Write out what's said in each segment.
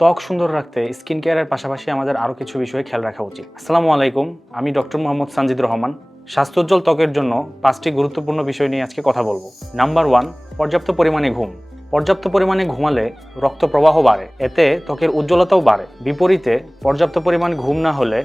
ত্বক সুন্দর রাখতে স্কিন কেয়ারের পাশাপাশি আমাদের আরও কিছু বিষয়ে খেয়াল রাখা উচিত। আসসালামু আলাইকুম, আমি ডক্টর মোহাম্মদ সানজিদ রহমান। স্বাস্থ্যোজ্জ্বল ত্বকের জন্য পাঁচটি গুরুত্বপূর্ণ বিষয় নিয়ে আজকে কথা বলব। নাম্বার ওয়ান পর্যাপ্ত পরিমাণে ঘুম। পর্যাপ্ত পরিমাণে ঘুমালে রক্ত প্রবাহ বাড়ে, এতে ত্বকের উজ্জ্বলতাও বাড়ে। বিপরীতে, পর্যাপ্ত পরিমাণ ঘুম না হলে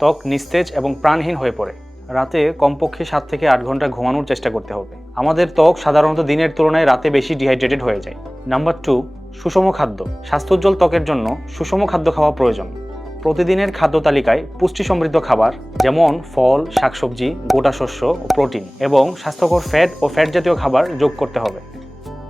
ত্বক নিস্তেজ এবং প্রাণহীন হয়ে পড়ে। রাতে কমপক্ষে সাত থেকে আট ঘণ্টা ঘুমানোর চেষ্টা করতে হবে। আমাদের ত্বক সাধারণত দিনের তুলনায় রাতে বেশি ডিহাইড্রেটেড হয়ে যায়। নাম্বার টু সুষম খাদ্য। স্বাস্থ্যোজ্জ্বল ত্বকের জন্য সুষম খাদ্য খাওয়া প্রয়োজন। প্রতিদিনের খাদ্য তালিকায় পুষ্টি সমৃদ্ধ খাবার যেমন ফল, শাকসবজি, গোটা শস্য ও প্রোটিন এবং স্বাস্থ্যকর ফ্যাট ও ফ্যাট জাতীয় খাবার যোগ করতে হবে।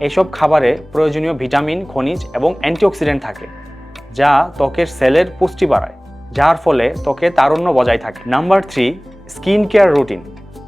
এসব খাবারে প্রয়োজনীয় ভিটামিন, খনিজ এবং অ্যান্টিঅক্সিডেন্ট থাকে, যা ত্বকের সেলের পুষ্টি বাড়ায়, যার ফলে ত্বকে তারুণ্য বজায় থাকে। Number three, skin care routine.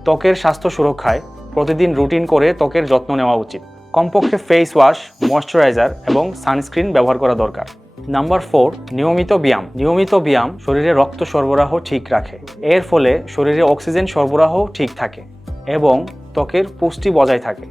ত্বকের স্বাস্থ্য সুরক্ষায় প্রতিদিন রুটিন করে ত্বকের যত্ন নেওয়া উচিত। কমপক্ষে ফেস ওয়াশ ময়শ্চারাইজার এবং সানস্ক্রিন ব্যবহার করা দরকার। নাম্বার ফোর নিয়মিত ব্যায়াম। নিয়মিত ব্যায়াম শরীরে রক্ত সরবরাহ ঠিক রাখে। এর ফলে শরীরে অক্সিজেন সরবরাহ ঠিক থাকে এবং ত্বকের পুষ্টি বজায় থাকে।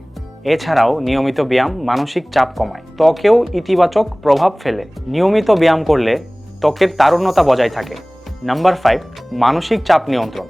এছাড়াও নিয়মিত ব্যায়াম মানসিক চাপ কমায়। ত্বকেও ইতিবাচক প্রভাব ফেলে। নিয়মিত ব্যায়াম করলে ত্বকের তারুণ্যতা বজায় থাকে। নাম্বার ফাইভ মানসিক চাপ নিয়ন্ত্রণ।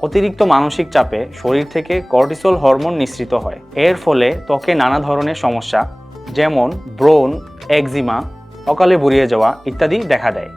অতিরিক্ত মানসিক চাপে শরীর থেকে কর্টিসল হরমোন নিঃসৃত হয়। এর ফলে ত্বকে নানা ধরনের সমস্যা, যেমন ব্রোন একজিমা, অকালে বুড়িয়ে যাওয়া ইত্যাদি দেখা দেয়।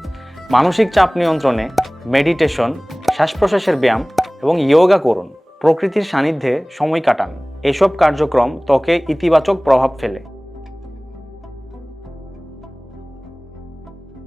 মানসিক চাপ নিয়ন্ত্রণে মেডিটেশন শ্বাস প্রশ্বাসের ব্যায়াম এবং ইয়োগা করুন। প্রকৃতির সান্নিধ্যে সময় কাটান। এসব কার্যক্রম ত্বকে ইতিবাচক প্রভাব ফেলে।